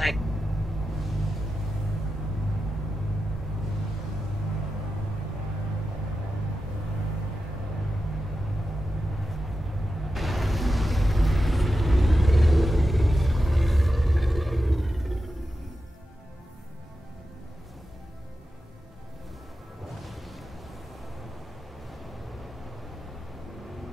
แ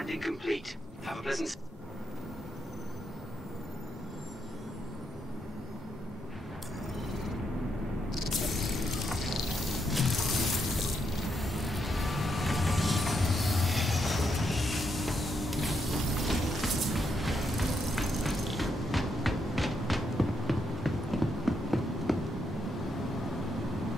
Landing complete. Have a pleasant...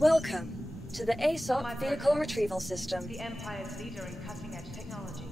Welcome to the My ASOC Vehicle. Retrieval System. The Empire's leader in cutting-edge technology.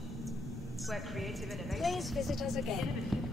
Where creative innovation... Please visit us again.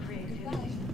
Innovative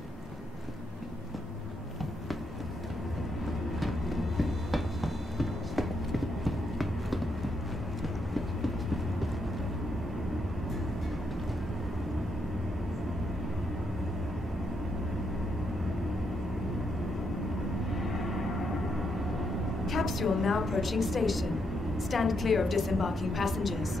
Capsule now approaching station. Stand clear of disembarking passengers.